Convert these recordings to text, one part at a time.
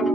I'm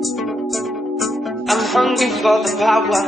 hungry for the power.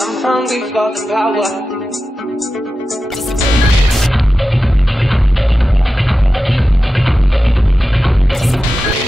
I'm hungry for the power.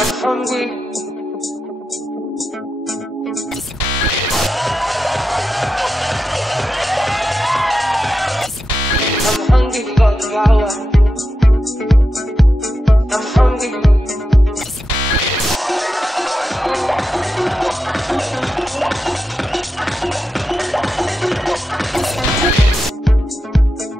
I'm hungry. I'm hungry for the power.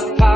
a